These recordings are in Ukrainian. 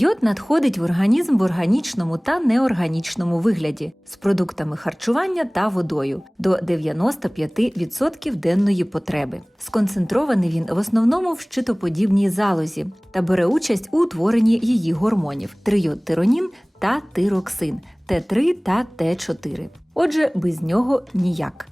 Йод надходить в організм в органічному та неорганічному вигляді з продуктами харчування та водою до 95% денної потреби. Сконцентрований він в основному в щитоподібній залозі та бере участь у утворенні її гормонів трийодтиронін та тироксин Т3 та Т4. Отже, без нього ніяк.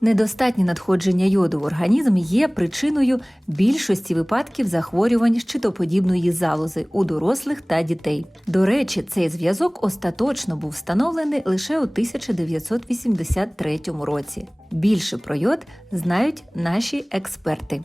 Недостатнє надходження йоду в організм є причиною більшості випадків захворювань щитоподібної залози у дорослих та дітей. До речі, цей зв'язок остаточно був встановлений лише у 1983 році. Більше про йод знають наші експерти.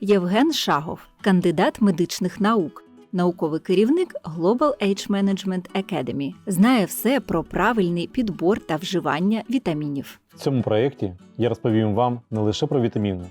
Євген Шагов, кандидат медичних наук, науковий керівник Global Age Management Academy, знає все про правильний підбор та вживання вітамінів. В цьому проєкті я розповім вам не лише про вітаміни,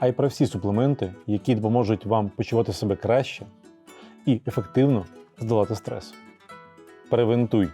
а й про всі суплементи, які допоможуть вам почувати себе краще і ефективно здолати стрес. Превентуй,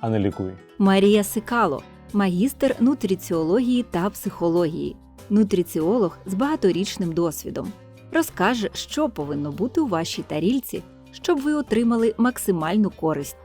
а не лікуй. Марія Сикало, магістр нутриціології та психології, нутриціолог з багаторічним досвідом, розкаже, що повинно бути у вашій тарільці, щоб ви отримали максимальну користь.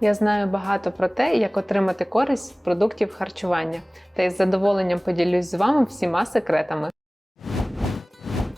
Я знаю багато про те, як отримати користь з продуктів харчування, та із задоволенням поділюсь з вами всіма секретами.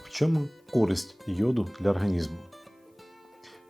В чому користь йоду для організму?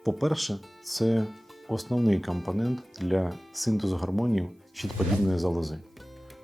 По-перше, це основний компонент для синтезу гормонів щитоподібної залози.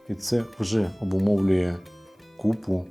І це вже обумовлює купу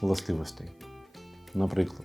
властивостей. Наприклад,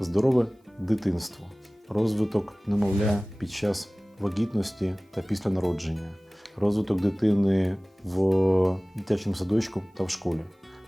здорове дитинство, розвиток немовля під час вагітності та після народження, розвиток дитини в дитячому садочку та в школі.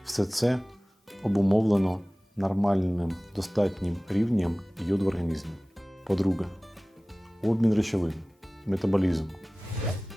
Все це обумовлено нормальним достатнім рівнем йоду в організмі. По-друге, обмін речовин, метаболізм,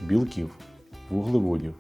білків, вуглеводів,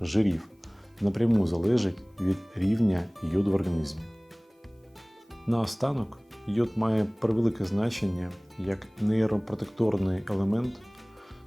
жирів напряму залежить від рівня йоду в організмі. Наостанок, йод має превелике значення як нейропротекторний елемент,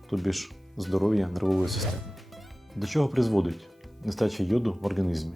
тобі ж здоров'я нервової системи. До чого призводить нестача йоду в організмі?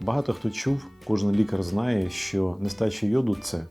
Багато хто чув, кожен лікар знає, що нестача йоду це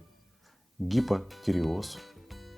гіпотіріоз,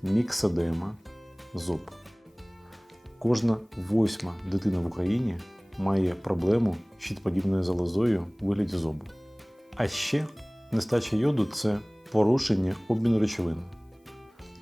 міксадема, зоб. Кожна восьма дитина в Україні має проблему з щитоподібною залозою у вигляді зобу. А ще нестача йоду це порушення обміну речовин,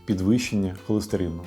підвищення холестерину,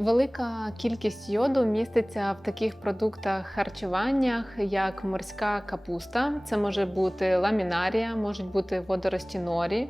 Велика кількість йоду міститься в таких продуктах харчування, як морська капуста. Це може бути ламінарія, можуть бути водорості норі,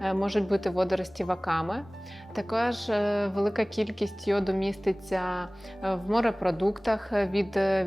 е, можуть бути водорості ваками. Також е, велика кількість йоду міститься е, в морепродуктах від е,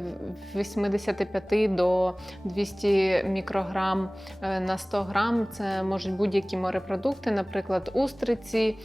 85 до 200 мікрограм на 100 грам. Це можуть будь-які морепродукти, наприклад, устриці,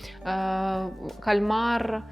кальмар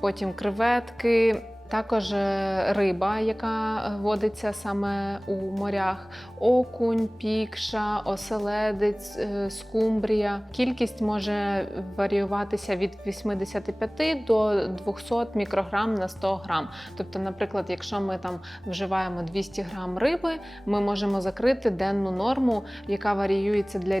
потім креветки. Також е, риба, яка водиться саме у морях, окунь, пікша, оселедець, е, скумбрія. Кількість може варіюватися від 85 до 200 мікрограм на 100 грам. Тобто, наприклад, якщо ми там вживаємо 200 грам риби, ми можемо закрити денну норму, яка варіюється для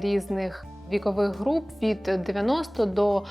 різних вікових груп від 90 до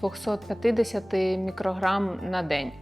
250 мікрограм на день.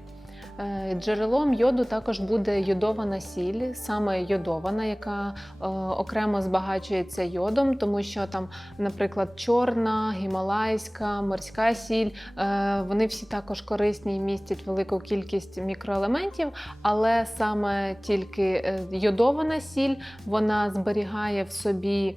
Е, Джерелом йоду також буде йодована сіль, саме йодована, яка е, окремо збагачується йодом, тому що там, наприклад, чорна, гімалайська, морська сіль, е, вони всі також корисні і містять велику кількість мікроелементів, але саме тільки йодована сіль вона зберігає в собі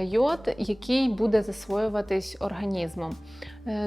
йод, який буде засвоюватись організмом.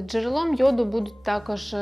Джерелом йоду будуть також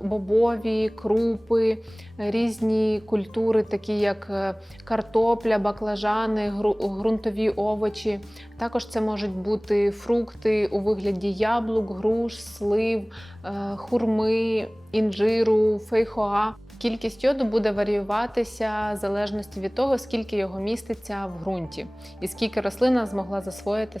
бобові, крупи, е, різні культури, такі як е, картопля, баклажани, ґрунтові овочі. Також це можуть бути фрукти у вигляді яблук, груш, слив, е, хурми, інжиру, фейхоа. Кількість йоду буде варіюватися в залежності від того, скільки його міститься в ґрунті, і скільки рослина змогла засвоїти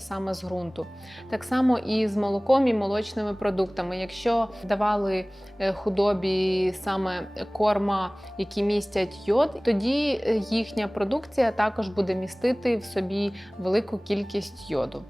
саме з ґрунту. Так само і з молоком і молочними продуктами. Якщо давали е, худобі саме корма, які містять йод, тоді е, їхня продукція також буде містити в собі велику кількість йоду.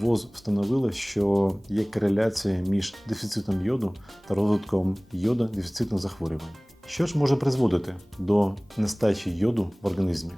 ВОЗ встановила, що є кореляція між дефіцитом йоду та розвитком йода дефіцитних захворювань. Що ж може призводити до нестачі йоду в організмі?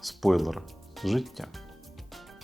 Спойлер життя.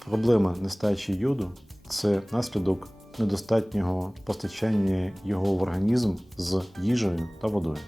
Проблема нестачі йоду це наслідок недостатнього постачання його в організм з їжею та водою.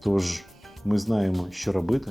Тож ми знаємо, що робити,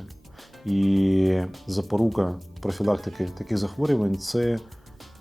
і запорука профілактики таких захворювань це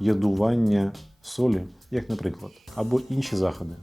ядування солі, як наприклад, або інші заходи.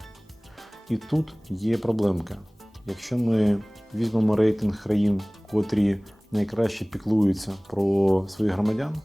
І тут є проблемка. Якщо ми візьмемо рейтинг країн, котрі найкраще піклуються про своїх громадян,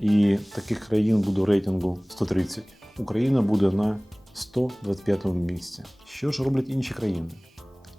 і таких країн буде в рейтингу 130, Україна буде на 125 місці. Що ж роблять інші країни?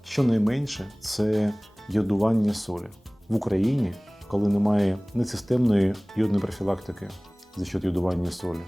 Щонайменше це йодування солі. В Україні, коли немає ні системної йодної профілактики за счет йодування солі,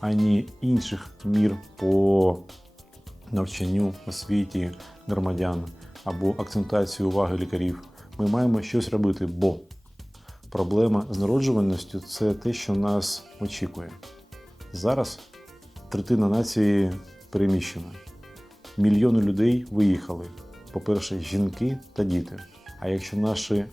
ані інших мір по навчанню освіті громадян або акцентації уваги лікарів, ми маємо щось робити, бо проблема з народжуваністю це те, що нас очікує. Зараз третина нації переміщена. Мільйони людей виїхали. По-перше, жінки та діти. А якщо наші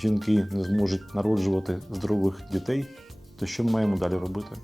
жінки не зможуть народжувати здорових дітей, то що ми маємо далі робити?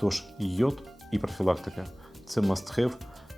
Тож йод і профілактика це must have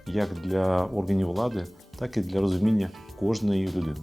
як для органів влади, так і для розуміння кожної людини.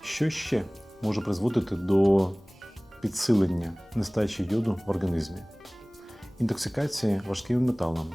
Що ще може призводити до підсилення нестачі йоду в організмі? Інтоксикація важкими металами,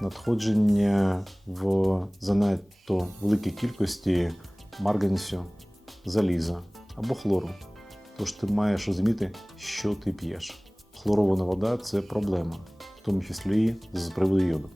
надходження в занадто великій кількості марганцю, заліза або хлору. Тож ти маєш розуміти, що ти п'єш. Хлорована вода це проблема, в тому числі з приводу йоду.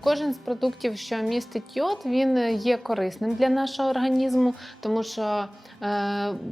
Кожен з продуктів, що містить йод, він є корисним для нашого організму, тому що е,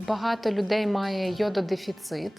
багато людей має йододефіцит.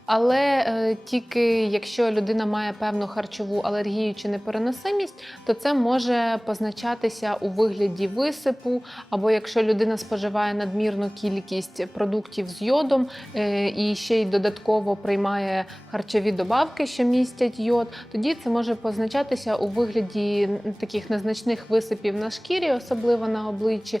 Але е, тільки якщо людина має певну харчову алергію чи непереносимість, то це може позначатися у вигляді висипу, або якщо людина споживає надмірну кількість продуктів з йодом е, і ще й додатково приймає харчові добавки, що містять йод, тоді це може позначатися у вигляді таких незначних висипів на шкірі, особливо на обличчі,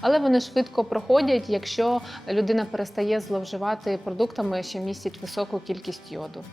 але вони швидко проходять, якщо людина перестає зловживати продуктами, що містять високу кількість йоду.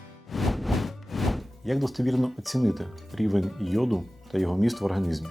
Як достовірно оцінити рівень йоду та його міст в організмі?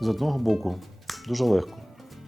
З одного боку, дуже легко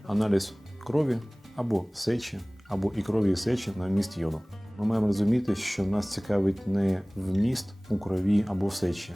аналіз крові або сечі, або і крові і сечі на вміст йоду. Ми маємо розуміти, що нас цікавить не вміст у крові або в сечі,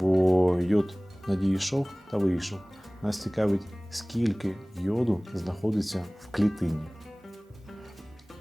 бо йод надійшов та вийшов. Нас цікавить, скільки йоду знаходиться в клітині.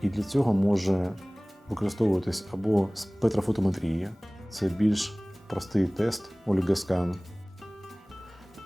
І для цього може використовуватись або спектрофотометрія, це більш простий тест олігоскан.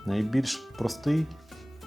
Найбільш простий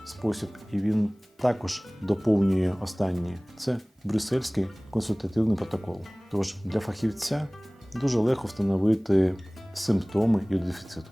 спосіб, і він також доповнює останній, це брюссельський консультативний протокол. Тож для фахівця дуже легко встановити симптоми йододефіциту.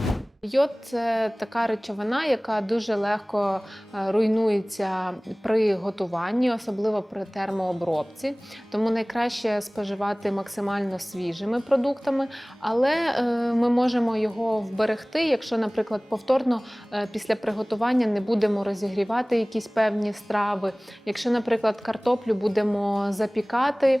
Йод це така речовина, яка дуже легко е, руйнується при готуванні, особливо при термообробці. Тому найкраще споживати максимально свіжими продуктами, але е, ми можемо його вберегти, якщо, наприклад, повторно е, після приготування не будемо розігрівати якісь певні страви. Якщо, наприклад, картоплю будемо запікати.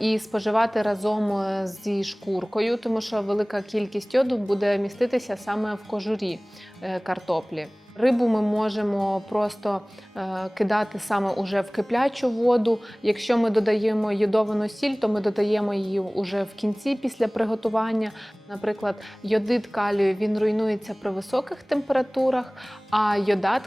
І споживати разом е, зі шкуркою, тому що велика кількість йоду буде міститися саме в кожурі е, картоплі. Рибу ми можемо просто е, кидати саме уже в киплячу воду. Якщо ми додаємо йодовану сіль, то ми додаємо її уже в кінці після приготування. Наприклад, йодид калію він руйнується при високих температурах, а йодат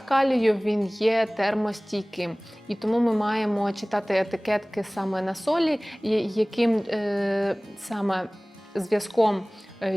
калію він є термостійким. І тому ми маємо читати етикетки саме на солі, яким е, саме зв'язком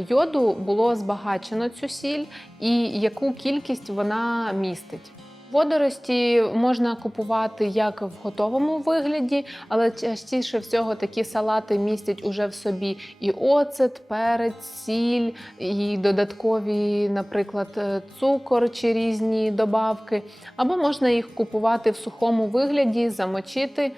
йоду було збагачено цю сіль і яку кількість вона містить. Водорості можна купувати як в готовому вигляді, але частіше всього такі салати містять уже в собі і оцет, перець, сіль, і додаткові, наприклад, е, цукор чи різні добавки. Або можна їх купувати в сухому вигляді, замочити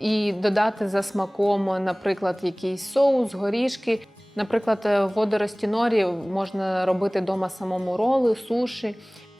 і додати за смаком, наприклад, якийсь соус, горішки. Наприклад, водорості норі можна робити вдома самому роли, суші.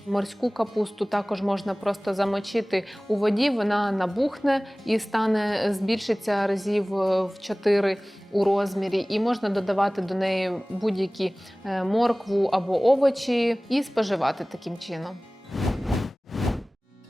Морську капусту також можна просто замочити у воді, вона набухне і стане збільшиться разів е, в 4 у розмірі, і можна додавати до неї будь-які е, моркву або овочі і споживати таким чином.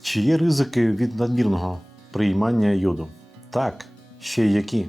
Чи є ризики від надмірного приймання йоду? Так, ще які.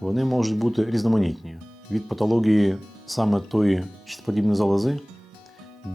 Вони можуть бути різноманітні. Від патології саме тої щитоподібної залози,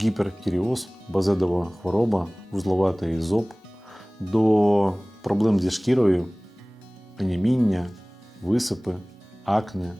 гіпертіріоз, базедова хвороба, вузловатий зоб, до проблем зі шкірою, аніміння, висипи, акне.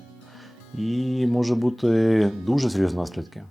І може бути дуже серйозні наслідки,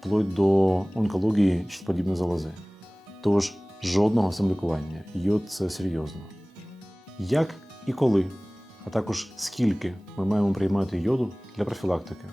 вплоть до онкології щитоподібної залози. Тож жодного самолікування. Йод це серйозно. Як і коли, а також скільки ми маємо приймати йоду для профілактики?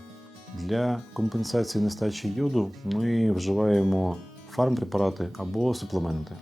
Для компенсації нестачі йоду ми вживаємо фармпрепарати або суплементи.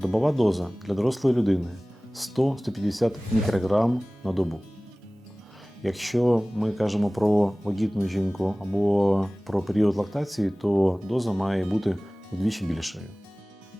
Добова доза для дорослої людини 100-150 мікрограм на добу. Якщо ми кажемо про вагітну жінку або про період лактації, то доза має бути вдвічі більшою.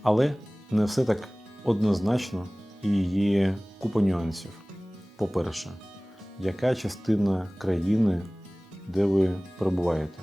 Але не все так однозначно і є купа нюансів. По-перше, яка частина країни, де ви перебуваєте?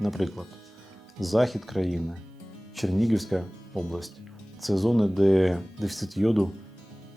Наприклад, захід країни, Чернігівська область це зони, де дефіцит йоду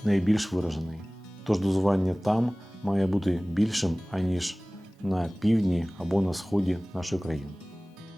найбільш виражений. Тож дозування там має бути більшим, аніж на півдні або на сході нашої країни.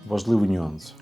Важливий нюанс.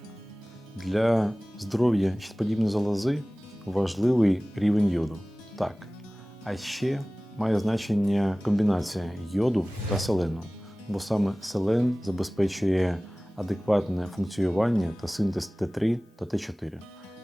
Для здоров'я щитоподібної залози важливий рівень йоду. Так. А ще має значення комбінація йоду та селену, бо саме селен забезпечує адекватне функціонування та синтез Т3 та Т4.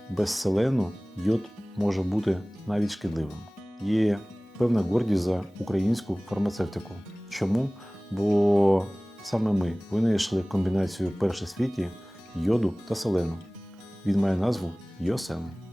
Без селену йод може бути навіть шкідливим. Є певна гордість за українську фармацевтику. Чому? Бо саме ми винайшли комбінацію в світі йоду та селену. Він має назву Йосен.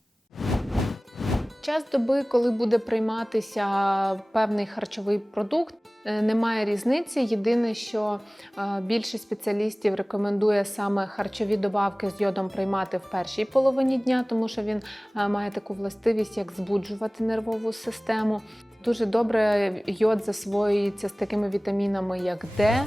Час доби, коли буде прийматися певний харчовий продукт, е, немає різниці. Єдине, що е, більшість спеціалістів рекомендує саме харчові добавки з йодом приймати в першій половині дня, тому що він е, має таку властивість, як збуджувати нервову систему. Дуже добре йод засвоюється з такими вітамінами, як Д.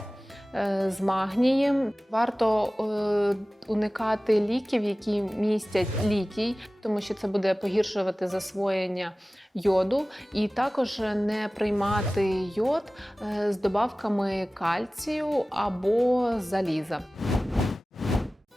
е, З магнієм варто е, уникати ліків, які містять літій, тому що це буде погіршувати засвоєння йоду, і також не приймати йод е, з добавками кальцію або заліза.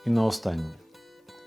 І на останнє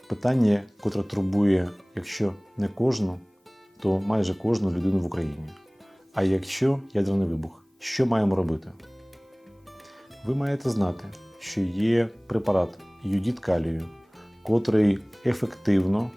питання, котре турбує, якщо не кожну, то майже кожну людину в Україні. А якщо ядерний вибух, що маємо робити? Ви маєте знати, що є препарат юдіт калію, котрий ефективно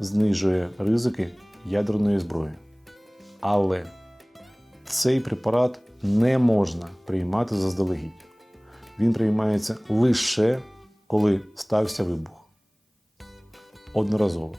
знижує ризики ядерної зброї. Але цей препарат не можна приймати заздалегідь. Він приймається лише коли стався вибух. Одноразово.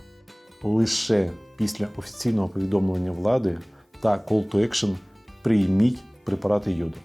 Лише після офіційного повідомлення влади та call to action прийміть препарати йоду.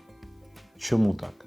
Чому так?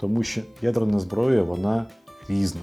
Тому що ядерна зброя вона різна.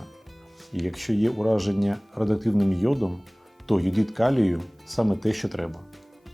І якщо є ураження радіоактивним йодом, то йодит калію саме те, що треба.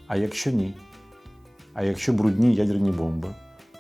А якщо ні, а якщо брудні ядерні бомби,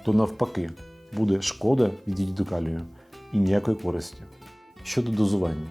то навпаки буде шкода від йодиту калію і ніякої користі. Щодо дозування,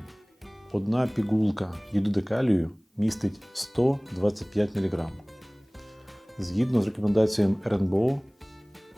одна пігулка йодиду калію містить 125 мг. Згідно з рекомендаціями РНБО,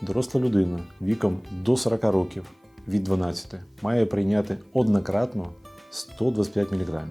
доросла людина віком до 40 років від 12 має прийняти однократно 125 мг.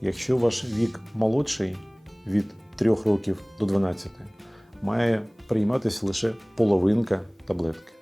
Якщо ваш вік молодший від 3 років до 12, має прийматися лише половинка таблетки.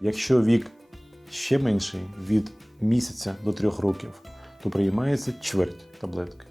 Якщо вік ще менший від місяця до 3 років, то приймається чверть таблетки.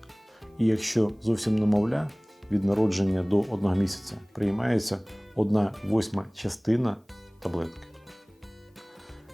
І якщо зовсім немовля від народження до 1 місяця, приймається 1 восьма частина таблетки.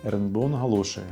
РНБО наголошує,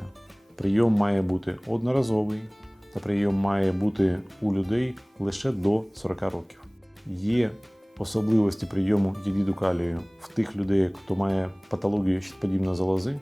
прийом має бути одноразовий та прийом має бути у людей лише до 40 років. Є особливості прийому єдиду калію в тих людей, хто має патологію щитоподібної залози,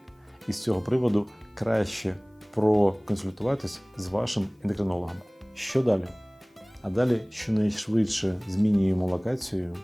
і з цього приводу краще проконсультуватись з вашим ендокринологом. Що далі? А далі щонайшвидше змінюємо локацію,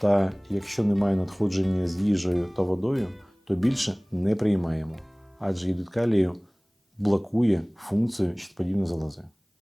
та якщо немає надходження з їжею та водою, то більше не приймаємо, адже єдит калію блокує функцію щитоподібної залози.